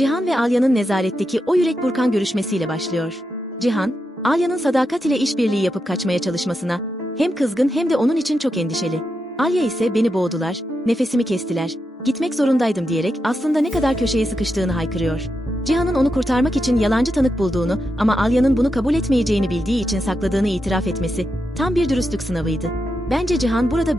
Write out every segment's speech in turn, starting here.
Cihan ve Alya'nın nezaretteki o yürek burkan görüşmesiyle başlıyor. Cihan, Alya'nın sadakat ile işbirliği yapıp kaçmaya çalışmasına hem kızgın hem de onun için çok endişeli. Alya ise beni boğdular, nefesimi kestiler, gitmek zorundaydım diyerek aslında ne kadar köşeye sıkıştığını haykırıyor. Cihan'ın onu kurtarmak için yalancı tanık bulduğunu ama Alya'nın bunu kabul etmeyeceğini bildiği için sakladığını itiraf etmesi tam bir dürüstlük sınavıydı. Bence Cihan burada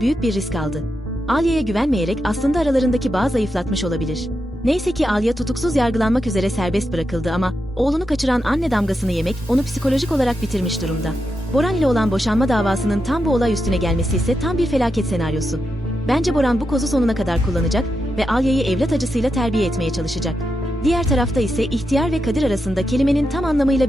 büyük bir risk aldı. Alya'ya güvenmeyerek aslında aralarındaki bağ zayıflatmış olabilir. Neyse ki Alya tutuksuz yargılanmak üzere serbest bırakıldı ama oğlunu kaçıran anne damgasını yemek onu psikolojik olarak bitirmiş durumda. Boran ile olan boşanma davasının tam bu olay üstüne gelmesi ise tam bir felaket senaryosu. Bence Boran bu kozu sonuna kadar kullanacak ve Alya'yı evlat acısıyla terbiye etmeye çalışacak. Diğer tarafta ise İhtiyar ve Kadir arasında kelimenin tam anlamıyla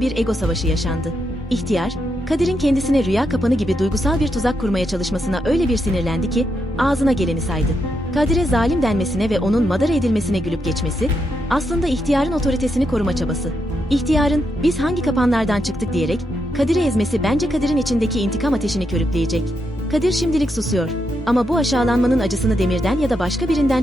bir ego savaşı yaşandı. İhtiyar, Kadir'in kendisine rüya kapanı gibi duygusal bir tuzak kurmaya çalışmasına öyle bir sinirlendi ki ağzına geleni saydı. Kadir'e zalim denmesine ve onun madara edilmesine gülüp geçmesi, aslında ihtiyarın otoritesini koruma çabası. İhtiyarın biz hangi kapanlardan çıktık diyerek Kadir'i ezmesi bence Kadir'in içindeki intikam ateşini körükleyecek. Kadir şimdilik susuyor ama bu aşağılanmanın acısını Demir'den ya da başka birinden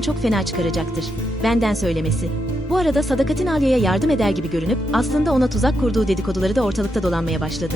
çok fena çıkaracaktır. Benden söylemesi. Bu arada Sadakat'in Alya'ya yardım eder gibi görünüp aslında ona tuzak kurduğu dedikoduları da ortalıkta dolanmaya başladı.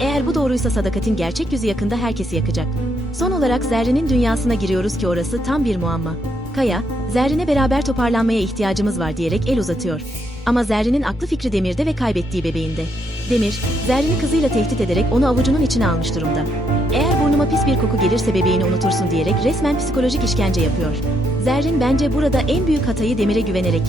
Eğer bu doğruysa Sadakat'in gerçek yüzü yakında herkesi yakacak. Son olarak Zerrin'in dünyasına giriyoruz ki orası tam bir muamma. Kaya, Zerrin'e beraber toparlanmaya ihtiyacımız var diyerek el uzatıyor. Ama Zerrin'in aklı fikri Demir'de ve kaybettiği bebeğinde. Demir, Zerrin'i kızıyla tehdit ederek onu avucunun içine almış durumda. Eğer burnuma pis bir koku gelirse bebeğini unutursun diyerek resmen psikolojik işkence yapıyor. Zerrin bence burada en büyük hatayı Demir'e güvenerek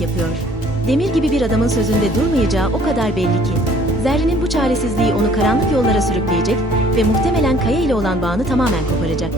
yapıyor. Demir gibi bir adamın sözünde durmayacağı o kadar belli ki. Zerrin'in bu çaresizliği onu karanlık yollara sürükleyecek ve muhtemelen Kaya ile olan bağını tamamen koparacak.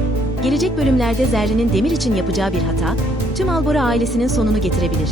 Gelecek bölümlerde Zerrin'in Demir için yapacağı bir hata, tüm Albora ailesinin sonunu getirebilir.